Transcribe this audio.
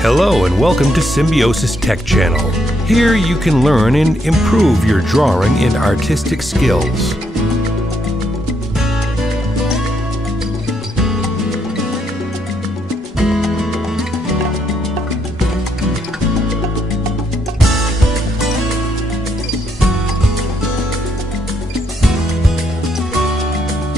Hello and welcome to Symbiosys Tech Channel. Here you can learn and improve your drawing and artistic skills.